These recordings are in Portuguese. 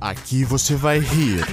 Aqui você vai rir.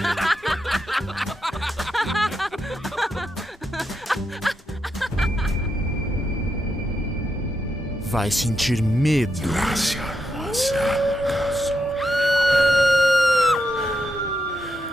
Vai sentir medo.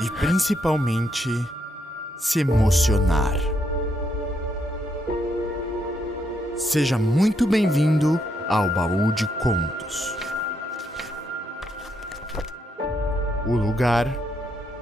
E principalmente se emocionar. Seja muito bem-vindo ao Baú de Contos. O lugar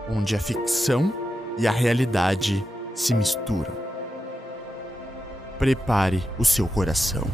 onde a ficção e a realidade se misturam. Prepare o seu coração.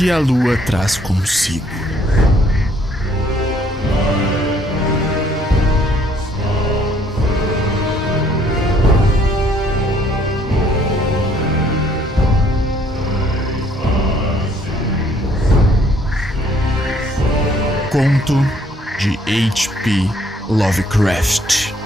Que a lua traz consigo? Conto de H.P. Lovecraft.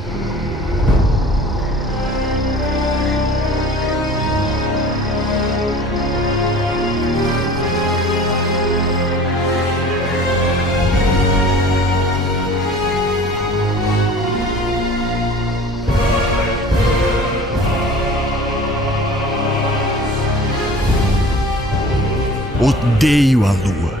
Odeio a lua.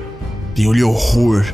Tenho-lhe horror,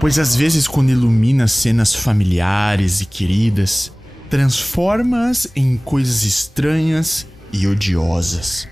pois às vezes, quando ilumina cenas familiares e queridas, transforma-as em coisas estranhas e odiosas.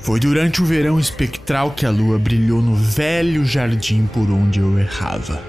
Foi durante o verão espectral que a lua brilhou no velho jardim por onde eu errava.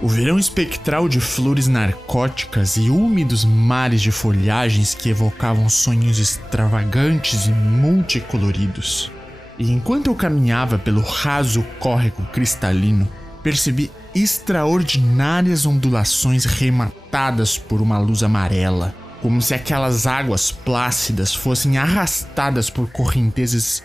O verão espectral de flores narcóticas e úmidos mares de folhagens que evocavam sonhos extravagantes e multicoloridos. E enquanto eu caminhava pelo raso córrego cristalino, percebi extraordinárias ondulações rematadas por uma luz amarela, como se aquelas águas plácidas fossem arrastadas por correntezas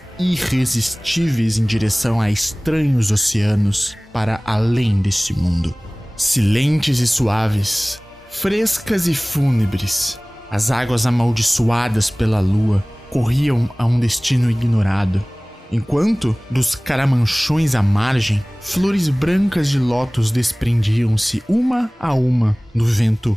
irresistíveis em direção a estranhos oceanos para além deste mundo. Silentes e suaves, frescas e fúnebres, as águas amaldiçoadas pela lua corriam a um destino ignorado enquanto dos caramanchões à margem, flores brancas de lótus desprendiam-se uma a uma no vento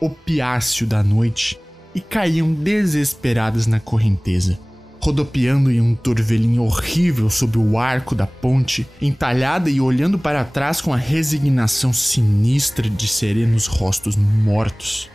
opiáceo da noite e caíam desesperadas na correnteza, rodopiando em um torvelinho horrível sob o arco da ponte, entalhada e olhando para trás com a resignação sinistra de serenos rostos mortos.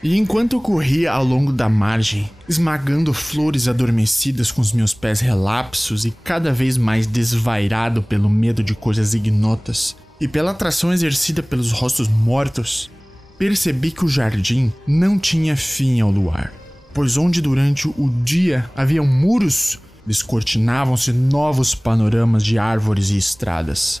E enquanto eu corria ao longo da margem, esmagando flores adormecidas com os meus pés relapsos e cada vez mais desvairado pelo medo de coisas ignotas e pela atração exercida pelos rostos mortos, percebi que o jardim não tinha fim ao luar, pois onde durante o dia haviam muros, descortinavam-se novos panoramas de árvores e estradas,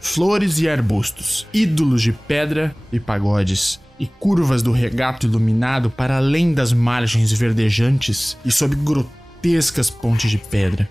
flores e arbustos, ídolos de pedra e pagodes, e curvas do regato iluminado para além das margens verdejantes e sob grotescas pontes de pedra.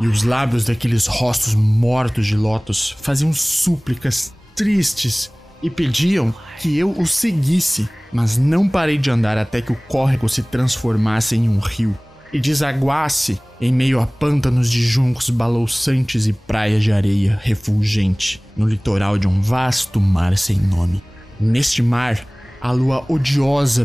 E os lábios daqueles rostos mortos de lótus faziam súplicas tristes e pediam que eu os seguisse, mas não parei de andar até que o córrego se transformasse em um rio e desaguasse em meio a pântanos de juncos balouçantes e praias de areia refulgente no litoral de um vasto mar sem nome. Neste mar, a lua odiosa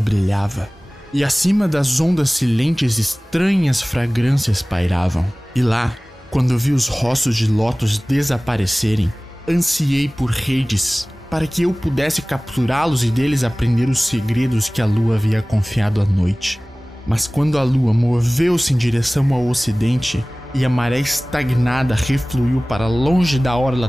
brilhava, e acima das ondas silentes estranhas fragrâncias pairavam. E lá, quando vi os rostos de lótus desaparecerem, ansiei por redes para que eu pudesse capturá-los e deles aprender os segredos que a lua havia confiado à noite. Mas quando a lua moveu-se em direção ao ocidente e a maré estagnada refluiu para longe da orla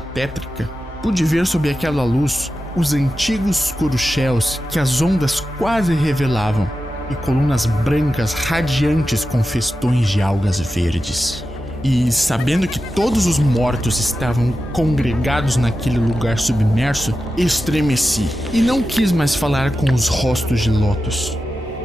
tétrica, pude ver sob aquela luz os antigos corucheus que as ondas quase revelavam, e colunas brancas radiantes com festões de algas verdes. E sabendo que todos os mortos estavam congregados naquele lugar submerso, estremeci e não quis mais falar com os rostos de Lotus.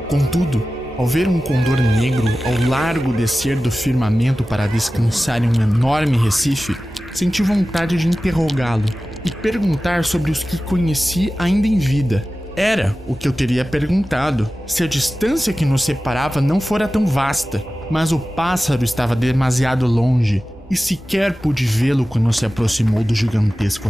Contudo, ao ver um condor negro ao largo descer do firmamento para descansar em um enorme recife, senti vontade de interrogá-lo e perguntar sobre os que conheci ainda em vida. Era o que eu teria perguntado se a distância que nos separava não fora tão vasta mas o pássaro estava demasiado longe e sequer pude vê-lo quando se aproximou do gigantesco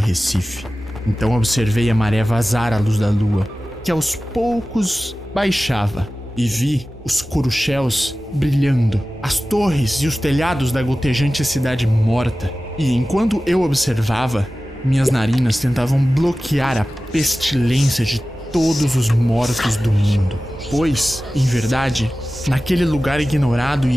recife. Então observei a maré vazar à luz da lua, que aos poucos baixava, e vi os corucheus brilhando, as torres e os telhados da gotejante cidade morta. E enquanto eu observava, minhas narinas tentavam bloquear a pestilência de todos os mortos do mundo. Pois, em verdade, Naquele lugar ignorado e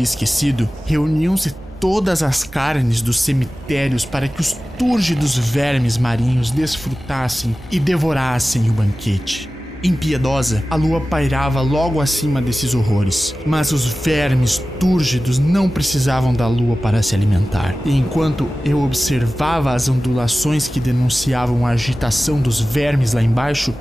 esquecido, reuniam-se todas as carnes dos cemitérios para que os túrgidos vermes marinhos desfrutassem e devorassem o banquete. Impiedosa, a lua pairava logo acima desses horrores, mas os vermes túrgidos não precisavam da lua para se alimentar. E enquanto eu observava as ondulações que denunciavam a agitação dos vermes lá embaixo,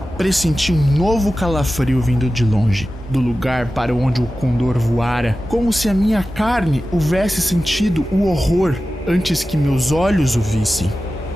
pressenti um novo calafrio vindo de longe, do lugar para onde o condor voara, como se a minha carne houvesse sentido o horror antes que meus olhos o vissem.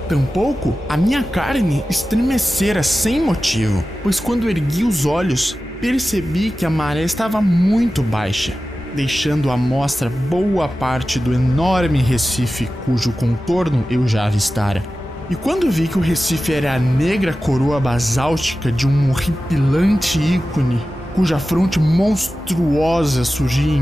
Tampouco a minha carne estremecera sem motivo, pois quando ergui os olhos, percebi que a maré estava muito baixa, deixando à mostra boa parte do enorme recife cujo contorno eu já avistara. E quando vi que o recife era a negra coroa basáltica de um horripilante ícone cuja fronte monstruosa surgia em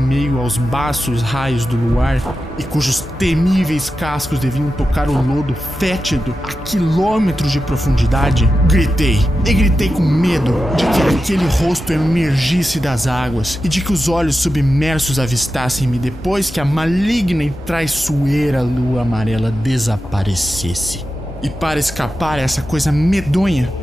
meio aos baços raios do luar e cujos temíveis cascos deviam tocar o lodo fétido a quilômetros de profundidade, gritei. E gritei com medo de que aquele rosto emergisse das águas e de que os olhos submersos avistassem-me depois que a maligna e traiçoeira lua amarela desaparecesse. E para escapar a essa coisa medonha,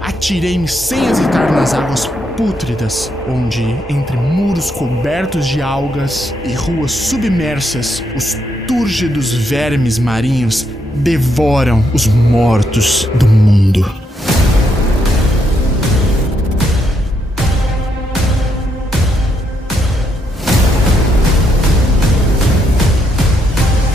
atirei-me sem hesitar nas águas pútridas, onde, entre muros cobertos de algas e ruas submersas, os túrgidos vermes marinhos devoram os mortos do mundo.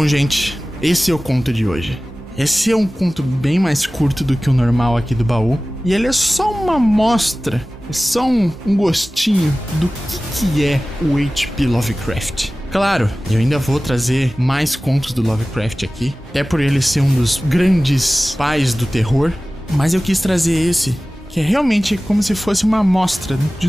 Bom, gente, esse é o conto de hoje. Esse é um conto bem mais curto do que o normal aqui do baú. E ele é só uma amostra, é só um, um gostinho do que, que é o H.P. Lovecraft. Claro, eu ainda vou trazer mais contos do Lovecraft aqui, até por ele ser um dos grandes pais do terror, mas eu quis trazer esse, que é realmente como se fosse uma amostra de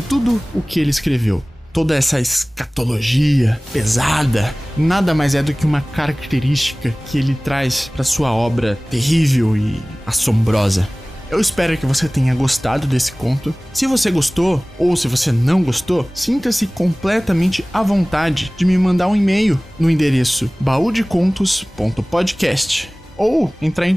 tudo o que ele escreveu toda essa escatologia pesada nada mais é do que uma característica que ele traz para sua obra terrível e assombrosa. Eu espero que você tenha gostado desse conto. Se você gostou ou se você não gostou, sinta-se completamente à vontade de me mandar um e-mail no endereço baúdecontos.podcast ou entrar em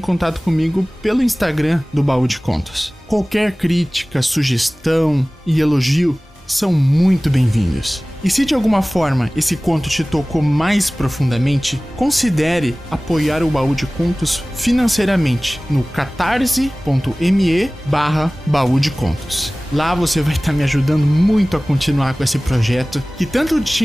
contato comigo pelo Instagram do Baú de Contos. Qualquer crítica, sugestão e elogio são muito bem-vindos. E se de alguma forma esse conto te tocou mais profundamente, considere apoiar o baú de contos financeiramente no catarse.me barra baú de contos. Lá você vai estar me ajudando muito a continuar com esse projeto que tanto te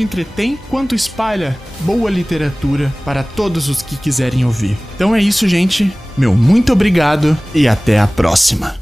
entretém quanto espalha boa literatura para todos os que quiserem ouvir. Então é isso, gente. Meu muito obrigado e até a próxima.